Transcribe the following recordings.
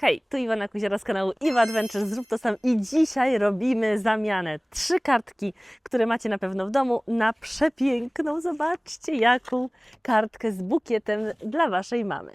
Hej, tu Iwana Kuziera z kanału Iwa Adventures, zrób to sam i dzisiaj robimy zamianę. Trzy kartki, które macie na pewno w domu na przepiękną, zobaczcie jaką kartkę z bukietem dla Waszej mamy.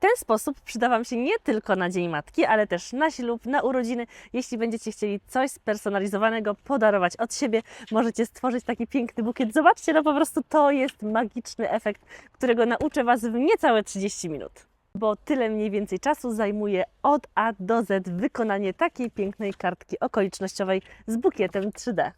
Ten sposób przyda Wam się nie tylko na Dzień Matki, ale też na ślub, na urodziny. Jeśli będziecie chcieli coś spersonalizowanego podarować od siebie, możecie stworzyć taki piękny bukiet. Zobaczcie, no po prostu to jest magiczny efekt, którego nauczę Was w niecałe 30 minut bo tyle mniej więcej czasu zajmuje od A do Z wykonanie takiej pięknej kartki okolicznościowej z bukietem 3D.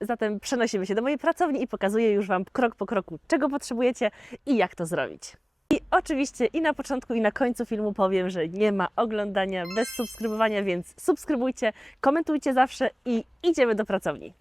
Zatem przenosimy się do mojej pracowni i pokazuję już Wam krok po kroku, czego potrzebujecie i jak to zrobić. I oczywiście i na początku, i na końcu filmu powiem, że nie ma oglądania bez subskrybowania, więc subskrybujcie, komentujcie zawsze i idziemy do pracowni.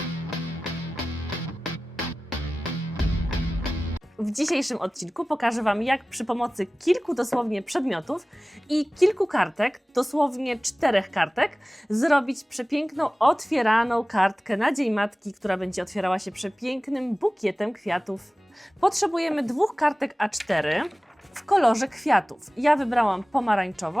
W dzisiejszym odcinku pokażę Wam, jak przy pomocy kilku dosłownie przedmiotów i kilku kartek, dosłownie czterech kartek, zrobić przepiękną, otwieraną kartkę na Dzień Matki, która będzie otwierała się przepięknym bukietem kwiatów. Potrzebujemy dwóch kartek A4 w kolorze kwiatów. Ja wybrałam pomarańczową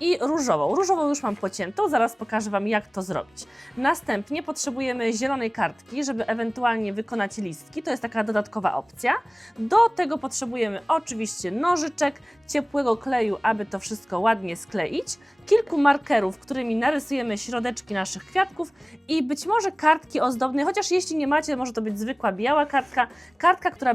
i różową. Różową już mam pociętą, zaraz pokażę Wam, jak to zrobić. Następnie potrzebujemy zielonej kartki, żeby ewentualnie wykonać listki. To jest taka dodatkowa opcja. Do tego potrzebujemy oczywiście nożyczek, ciepłego kleju, aby to wszystko ładnie skleić, kilku markerów, którymi narysujemy środeczki naszych kwiatków i być może kartki ozdobne, chociaż jeśli nie macie, może to być zwykła biała kartka, kartka, która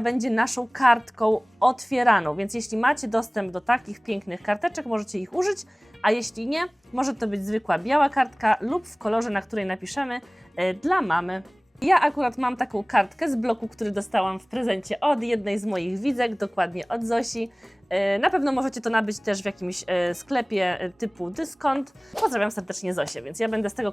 będzie naszą kartką otwieraną. Więc jeśli macie dostęp do takich pięknych karteczek, możecie ich użyć, a jeśli nie, może to być zwykła biała kartka lub w kolorze, na której napiszemy e, dla mamy. Ja akurat mam taką kartkę z bloku, który dostałam w prezencie od jednej z moich widzek, dokładnie od Zosi. E, Na pewno możecie to nabyć też w jakimś e, sklepie e, typu dyskont. Pozdrawiam serdecznie Zosię, więc ja będę z tego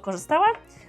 korzystała,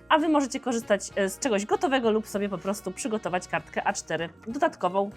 a Wy możecie korzystać z czegoś gotowego lub sobie po prostu przygotować kartkę A4 dodatkową.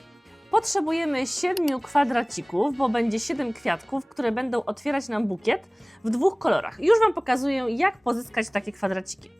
Potrzebujemy 7 kwadracików, bo będzie 7 kwiatków, które będą otwierać nam bukiet w dwóch kolorach. Już Wam pokazuję, jak pozyskać takie kwadraciki.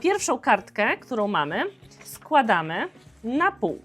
Pierwszą kartkę, którą mamy, składamy na pół.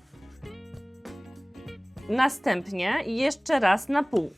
Następnie jeszcze raz na pół.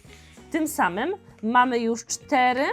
Tym samym mamy już cztery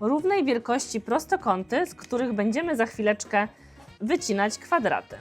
równej wielkości prostokąty, z których będziemy za chwileczkę wycinać kwadraty.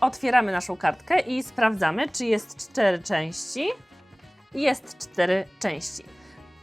Otwieramy naszą kartkę i sprawdzamy, czy jest cztery części. Jest cztery części.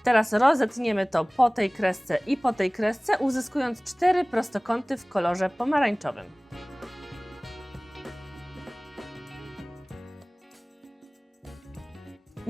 Teraz rozetniemy to po tej kresce i po tej kresce, uzyskując cztery prostokąty w kolorze pomarańczowym.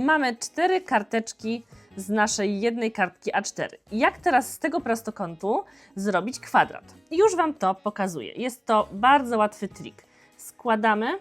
Mamy cztery karteczki z naszej jednej kartki A4. Jak teraz z tego prostokątu zrobić kwadrat? Już Wam to pokazuję. Jest to bardzo łatwy trik. Składamy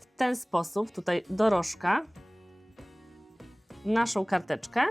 w ten sposób, tutaj dorożka, naszą karteczkę.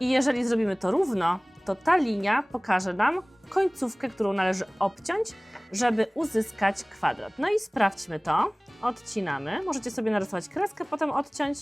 I jeżeli zrobimy to równo, to ta linia pokaże nam końcówkę, którą należy obciąć, żeby uzyskać kwadrat. No i sprawdźmy to. Odcinamy. Możecie sobie narysować kreskę, potem odciąć.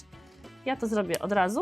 Ja to zrobię od razu.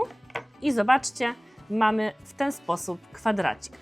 I zobaczcie, mamy w ten sposób kwadracik.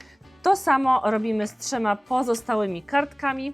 To samo robimy z trzema pozostałymi kartkami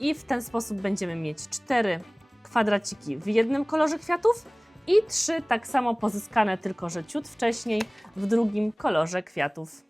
i w ten sposób będziemy mieć cztery kwadraciki w jednym kolorze kwiatów i trzy tak samo pozyskane, tylko że ciut wcześniej w drugim kolorze kwiatów.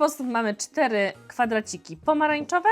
Sposób mamy cztery kwadraciki pomarańczowe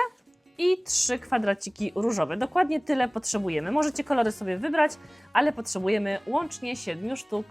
i trzy kwadraciki różowe. Dokładnie tyle potrzebujemy. Możecie kolory sobie wybrać, ale potrzebujemy łącznie 7 sztuk.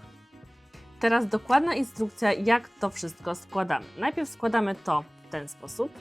Teraz dokładna instrukcja, jak to wszystko składamy. Najpierw składamy to w ten sposób,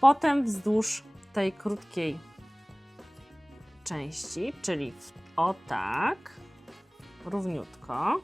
potem wzdłuż tej krótkiej części, czyli o tak, równiutko.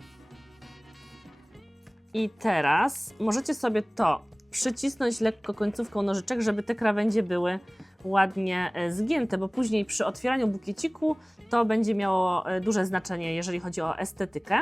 I teraz możecie sobie to przycisnąć lekko końcówką nożyczek, żeby te krawędzie były ładnie e, zgięte, bo później przy otwieraniu bukieciku to będzie miało e, duże znaczenie, jeżeli chodzi o estetykę.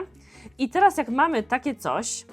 I teraz jak mamy takie coś,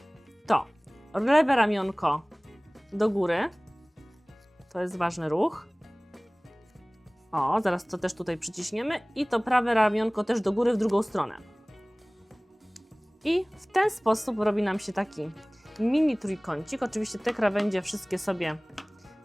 to lewe ramionko do góry, to jest ważny ruch. O, zaraz to też tutaj przyciśniemy i to prawe ramionko też do góry w drugą stronę. I w ten sposób robi nam się taki mini trójkącik. Oczywiście te krawędzie wszystkie sobie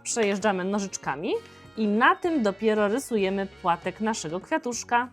przejeżdżamy nożyczkami i na tym dopiero rysujemy płatek naszego kwiatuszka.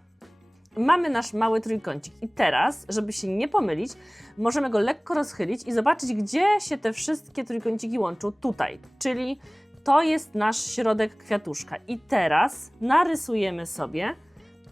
Mamy nasz mały trójkącik i teraz, żeby się nie pomylić, możemy go lekko rozchylić i zobaczyć, gdzie się te wszystkie trójkąciki łączą. Tutaj, czyli to jest nasz środek kwiatuszka. I teraz narysujemy sobie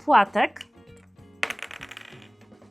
płatek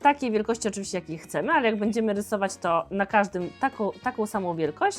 takiej wielkości oczywiście, jakiej chcemy, ale jak będziemy rysować to na każdym taką, taką samą wielkość,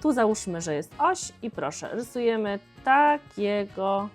tu załóżmy, że jest oś i proszę, rysujemy takiego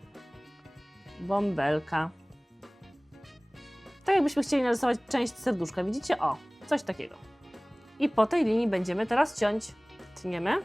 bąbelka. Tak jakbyśmy chcieli narysować część serduszka, widzicie? O, coś takiego. I po tej linii będziemy teraz ciąć. Tniemy.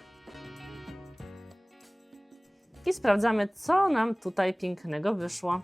I sprawdzamy, co nam tutaj pięknego wyszło.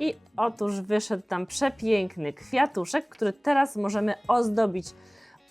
I otóż wyszedł tam przepiękny kwiatuszek, który teraz możemy ozdobić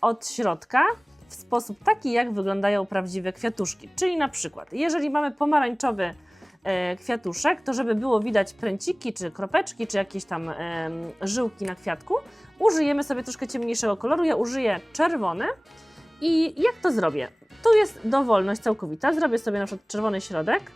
od środka w sposób taki, jak wyglądają prawdziwe kwiatuszki. Czyli na przykład, jeżeli mamy pomarańczowy e, kwiatuszek, to żeby było widać pręciki, czy kropeczki, czy jakieś tam żyłki na kwiatku, użyjemy sobie troszkę ciemniejszego koloru. Ja użyję czerwony. I jak to zrobię? Tu jest dowolność całkowita. Zrobię sobie na przykład czerwony środek.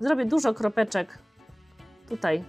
Zrobię dużo kropeczek tutaj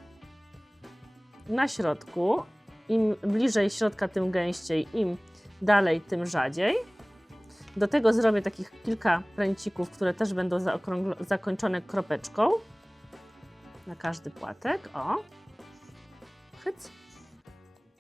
na środku. Im bliżej środka, tym gęściej, im dalej, tym rzadziej. Do tego zrobię takich kilka pręcików, które też będą zakończone kropeczką na każdy płatek. O, chyc.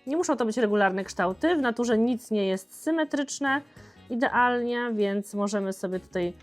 Nie muszą to być regularne kształty. W naturze nic nie jest symetryczne idealnie, więc możemy sobie tutaj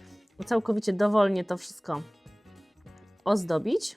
całkowicie dowolnie to wszystko ozdobić.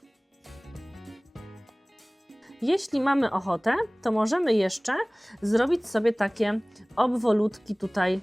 Jeśli mamy ochotę, to możemy jeszcze zrobić sobie takie obwolutki tutaj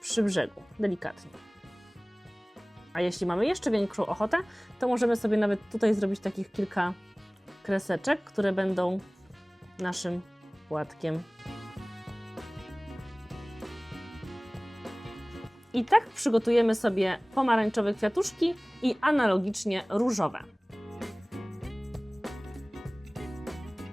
przy brzegu, delikatnie. A jeśli mamy jeszcze większą ochotę, to możemy sobie nawet tutaj zrobić takich kilka kreseczek, które będą naszym płatkiem. I tak przygotujemy sobie pomarańczowe kwiatuszki i analogicznie różowe.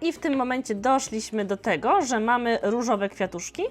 I w tym momencie doszliśmy do tego, że mamy różowe kwiatuszki.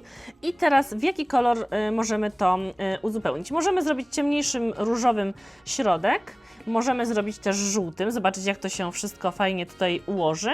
I teraz w jaki kolor y, możemy to y, uzupełnić? Możemy zrobić ciemniejszym różowym środek, możemy zrobić też żółtym, zobaczyć jak to się wszystko fajnie tutaj ułoży,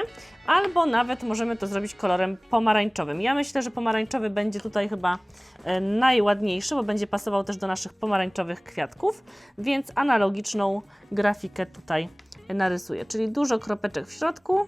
albo nawet możemy to zrobić kolorem pomarańczowym. Ja myślę, że pomarańczowy będzie tutaj chyba y, najładniejszy, bo będzie pasował też do naszych pomarańczowych kwiatków, więc analogiczną grafikę tutaj narysuję, czyli dużo kropeczek w środku,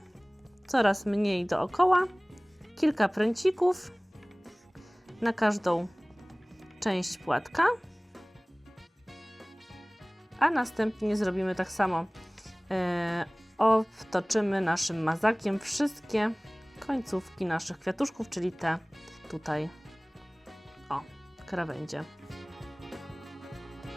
coraz mniej dookoła, kilka pręcików na każdą część płatka, a następnie zrobimy tak samo. E, obtoczymy naszym mazakiem wszystkie końcówki naszych kwiatuszków, czyli te tutaj, o, krawędzie.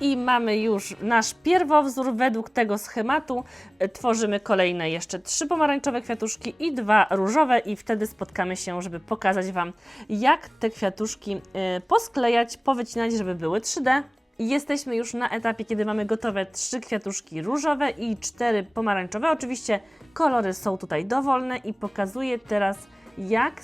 I mamy już nasz pierwowzór. Według tego schematu e, tworzymy kolejne jeszcze trzy pomarańczowe kwiatuszki i dwa różowe i wtedy spotkamy się, żeby pokazać Wam, jak te kwiatuszki e, posklejać, powycinać, żeby były 3D. Jesteśmy już na etapie, kiedy mamy gotowe trzy kwiatuszki różowe i cztery pomarańczowe. Oczywiście kolory są tutaj dowolne i pokazuję teraz, jak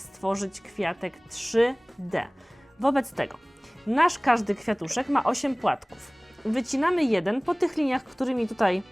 stworzyć kwiatek 3D. Wobec tego nasz każdy kwiatuszek ma 8 płatków. Wycinamy jeden po tych liniach, którymi tutaj,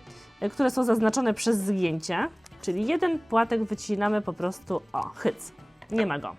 e, które są zaznaczone przez zgięcie, czyli jeden płatek wycinamy po prostu, o, hyc, nie ma go.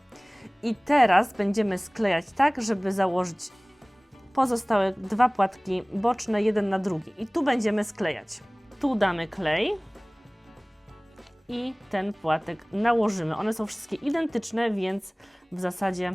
I teraz będziemy sklejać tak, żeby założyć pozostałe dwa płatki boczne, jeden na drugi. I tu będziemy sklejać. Tu damy klej i ten płatek nałożymy. One są wszystkie identyczne, więc w zasadzie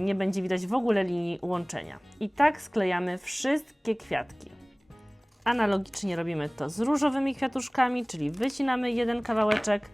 nie będzie widać w ogóle linii łączenia. I tak sklejamy wszystkie kwiatki. Analogicznie robimy to z różowymi kwiatuszkami, czyli wycinamy jeden kawałeczek,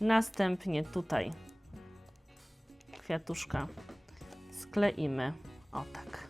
następnie tutaj kwiatuszka skleimy. O tak.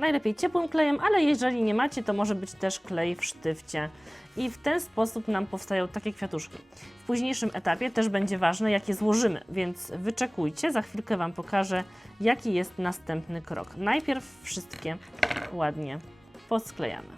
Najlepiej ciepłym klejem, ale jeżeli nie macie, to może być też klej w sztywcie. I w ten sposób nam powstają takie kwiatuszki. W późniejszym etapie też będzie ważne, jak je złożymy, więc wyczekujcie, za chwilkę Wam pokażę, jaki jest następny krok. Najpierw wszystkie ładnie posklejamy.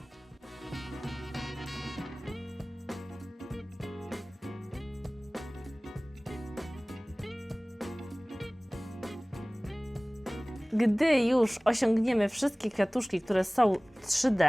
Gdy już osiągniemy wszystkie kwiatuszki, które są 3D,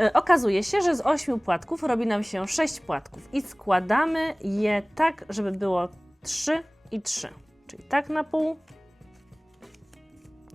e, okazuje się, że z 8 płatków robi nam się 6 płatków i składamy je tak, żeby było 3 i 3. Czyli tak na pół,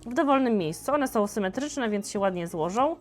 w dowolnym miejscu. One są symetryczne, więc się ładnie złożą.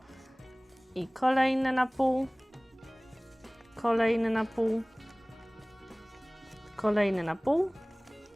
I kolejne na pół, kolejny na pół, kolejny na pół.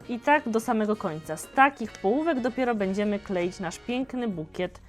I tak do samego końca. Z takich połówek dopiero będziemy kleić nasz piękny bukiet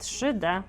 3D.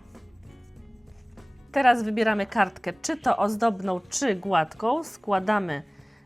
Teraz wybieramy kartkę, czy to ozdobną, czy gładką. Składamy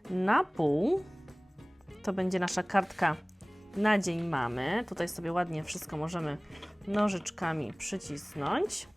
na pół. To będzie nasza kartka na dzień mamy. Tutaj sobie ładnie wszystko możemy nożyczkami przycisnąć.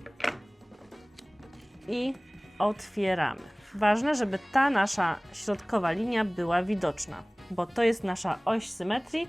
I otwieramy. Ważne, żeby ta nasza środkowa linia była widoczna, bo to jest nasza oś symetrii,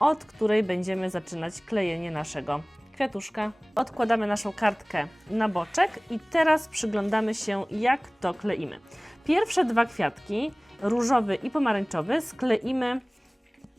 od której będziemy zaczynać klejenie naszego kwiatuszka. Odkładamy naszą kartkę na boczek i teraz przyglądamy się, jak to kleimy. Pierwsze dwa kwiatki, różowy i pomarańczowy, skleimy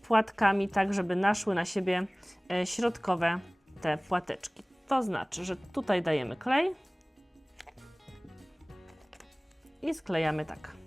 płatkami, tak żeby naszły na siebie e, środkowe te płateczki. To znaczy, że tutaj dajemy klej i sklejamy tak.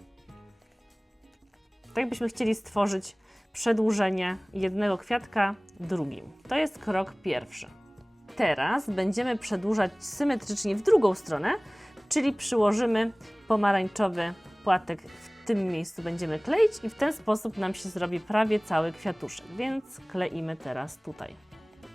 Tak jakbyśmy chcieli stworzyć przedłużenie jednego kwiatka drugim. To jest krok pierwszy. Teraz będziemy przedłużać symetrycznie w drugą stronę, czyli przyłożymy pomarańczowy płatek w tym miejscu będziemy kleić i w ten sposób nam się zrobi prawie cały kwiatuszek, więc kleimy teraz tutaj.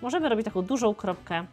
Możemy robić taką dużą kropkę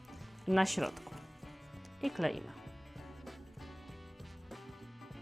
na środku i kleimy.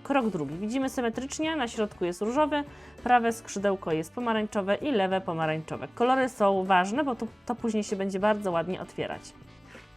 Krok drugi. Widzimy symetrycznie, na środku jest różowy, prawe skrzydełko jest pomarańczowe i lewe pomarańczowe. Kolory są ważne, bo to, to później się będzie bardzo ładnie otwierać.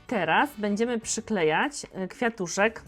Teraz będziemy przyklejać y, kwiatuszek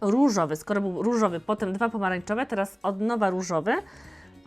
różowy. Skoro był różowy, potem dwa pomarańczowe, teraz od nowa różowy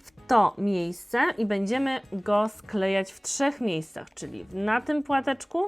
w to miejsce i będziemy go sklejać w trzech miejscach, czyli na tym płateczku,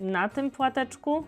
na tym płateczku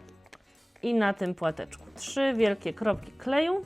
i na tym płateczku. Trzy wielkie kropki kleju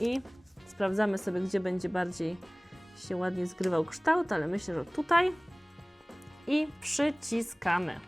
i sprawdzamy sobie, gdzie będzie bardziej się ładnie zgrywał kształt, ale myślę, że tutaj i przyciskamy.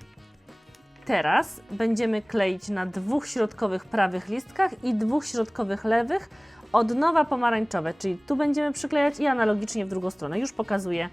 Teraz będziemy kleić na dwóch środkowych prawych listkach i dwóch środkowych lewych od nowa pomarańczowe, czyli tu będziemy przyklejać i analogicznie w drugą stronę. Już pokazuję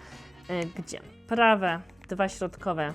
y, gdzie. Prawe dwa środkowe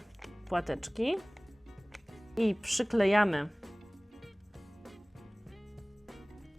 płateczki i przyklejamy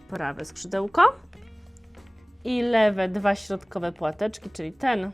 prawe skrzydełko i lewe dwa środkowe płateczki, czyli ten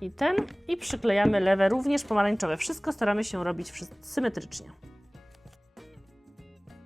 i ten i przyklejamy lewe również pomarańczowe. Wszystko staramy się robić symetrycznie.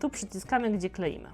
Tu przyciskamy, gdzie kleimy.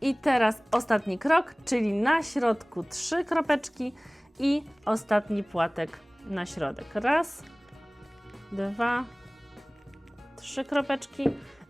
I teraz ostatni krok, czyli na środku trzy kropeczki i ostatni płatek na środek. Raz, dwa, trzy kropeczki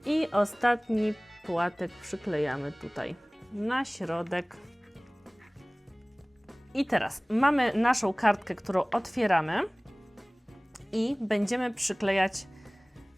i ostatni płatek przyklejamy tutaj na środek. I teraz mamy naszą kartkę, którą otwieramy i będziemy przyklejać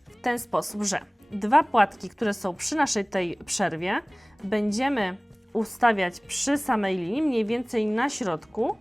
w ten sposób, że dwa płatki, które są przy naszej tej przerwie, będziemy ustawiać przy samej linii, mniej więcej na środku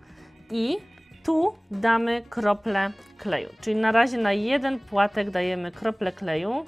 i tu damy krople kleju. Czyli na razie na jeden płatek dajemy krople kleju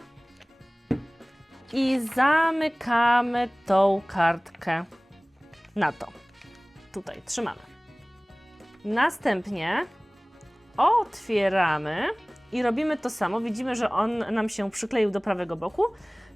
i zamykamy tą kartkę na to. Tutaj trzymamy. Następnie otwieramy i robimy to samo. Widzimy, że on nam się przykleił do prawego boku.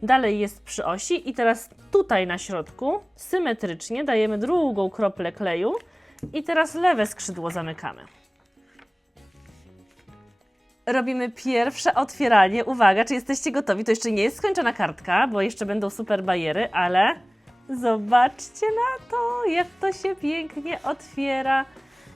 Dalej jest przy osi i teraz tutaj na środku symetrycznie dajemy drugą kroplę kleju i teraz lewe skrzydło zamykamy. Robimy pierwsze otwieranie. Uwaga, czy jesteście gotowi? To jeszcze nie jest skończona kartka, bo jeszcze będą super bajery, ale zobaczcie na to, jak to się pięknie otwiera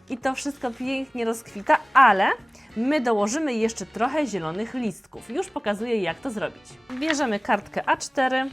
i to wszystko pięknie rozkwita, ale my dołożymy jeszcze trochę zielonych listków. Już pokazuję, jak to zrobić. Bierzemy kartkę A4,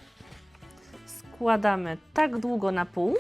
składamy tak długo na pół,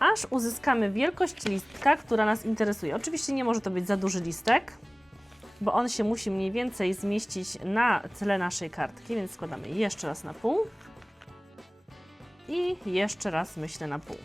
aż uzyskamy wielkość listka, która nas interesuje. Oczywiście nie może to być za duży listek, bo on się musi mniej więcej zmieścić na tle naszej kartki, więc składamy jeszcze raz na pół i jeszcze raz myślę na pół.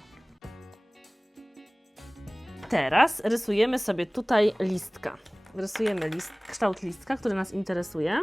Teraz rysujemy sobie tutaj listka. Rysujemy list, kształt listka, który nas interesuje.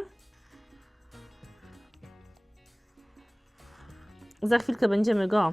Za chwilkę będziemy go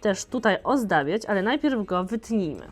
też tutaj ozdabiać, ale najpierw go wytnijmy.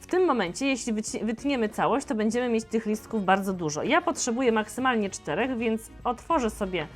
W tym momencie, jeśli wytniemy całość, to będziemy mieć tych listków bardzo dużo. Ja potrzebuję maksymalnie czterech, więc otworzę sobie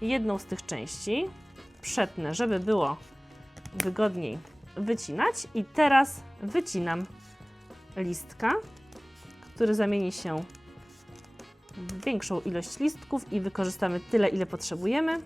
jedną z tych części, przetnę, żeby było wygodniej wycinać i teraz wycinam listka, który zamieni się w większą ilość listków i wykorzystamy tyle, ile potrzebujemy.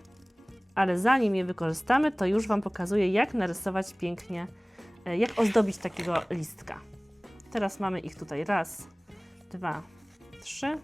Ale zanim je wykorzystamy, to już Wam pokazuję, jak narysować pięknie, e, jak ozdobić takiego listka. Teraz mamy ich tutaj raz, dwa, trzy,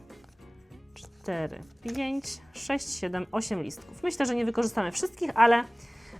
cztery, pięć, sześć, siedem, osiem listków. Myślę, że nie wykorzystamy wszystkich, ale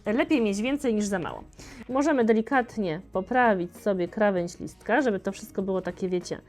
lepiej mieć więcej niż za mało. Możemy delikatnie poprawić sobie krawędź listka, żeby to wszystko było takie, wiecie,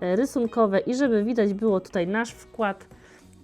e, rysunkowe i żeby widać było tutaj nasz wkład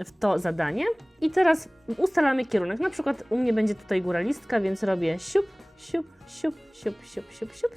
w to zadanie. I teraz ustalamy kierunek. Na przykład u mnie będzie tutaj góra listka, więc robię siup, siup, siup, siup, siup, siup, siup.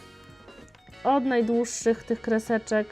Od najdłuższych tych kreseczek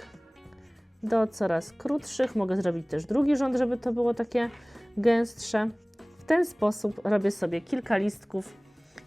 do coraz krótszych. Mogę zrobić też drugi rząd, żeby to było takie gęstsze. W ten sposób robię sobie kilka listków,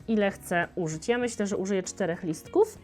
ile chcę użyć. Ja myślę, że użyję czterech listków.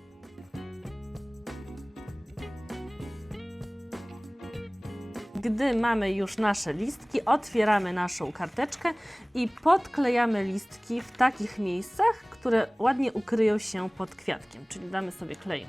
Gdy mamy już nasze listki, otwieramy naszą karteczkę i podklejamy listki w takich miejscach, które ładnie ukryją się pod kwiatkiem. Czyli damy sobie klej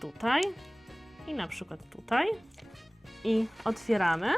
tutaj i na przykład tutaj i otwieramy,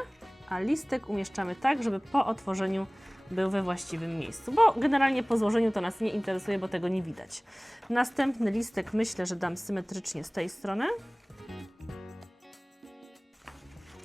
a listek umieszczamy tak, żeby po otworzeniu był we właściwym miejscu, bo generalnie po złożeniu to nas nie interesuje, bo tego nie widać. Następny listek myślę, że dam symetrycznie z tej strony.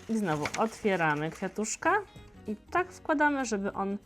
I znowu otwieramy kwiatuszka i tak wkładamy, żeby on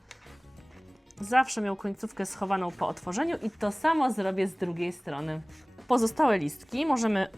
zawsze miał końcówkę schowaną po otworzeniu i to samo zrobię z drugiej strony. Pozostałe listki możemy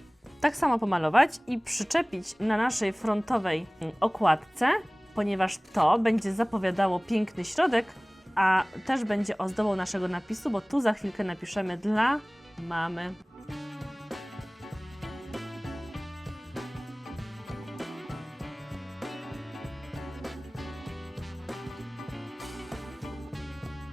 tak samo pomalować i przyczepić na naszej frontowej okładce, ponieważ to będzie zapowiadało piękny środek, a też będzie ozdobą naszego napisu, bo tu za chwilkę napiszemy dla mamy.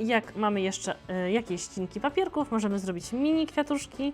Jak mamy jeszcze y, jakieś ścinki papierków, możemy zrobić mini kwiatuszki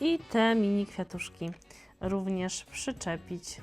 i te mini kwiatuszki również przyczepić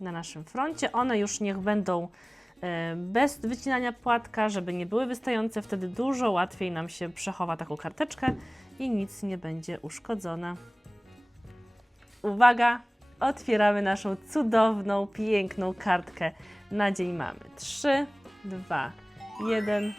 na naszym froncie. One już niech będą y, bez wycinania płatka, żeby nie były wystające, wtedy dużo łatwiej nam się przechowa taką karteczkę i nic nie będzie uszkodzone. Uwaga! Otwieramy naszą cudowną, piękną kartkę na dzień mamy. 3, 2, 1.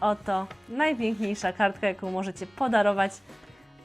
Oto najpiękniejsza kartka, jaką możecie podarować,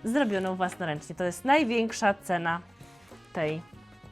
zrobioną własnoręcznie. To jest największa cena tej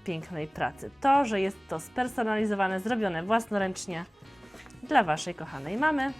pięknej pracy. To, że jest to spersonalizowane, zrobione własnoręcznie dla Waszej kochanej mamy.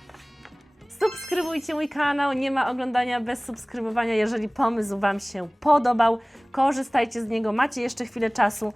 Subskrybujcie mój kanał, nie ma oglądania bez subskrybowania. Jeżeli pomysł Wam się podobał, korzystajcie z niego, macie jeszcze chwilę czasu,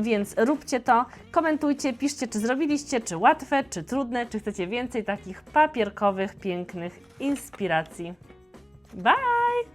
więc róbcie to. Komentujcie, piszcie, czy zrobiliście, czy łatwe, czy trudne, czy chcecie więcej takich papierkowych, pięknych inspiracji. Bye!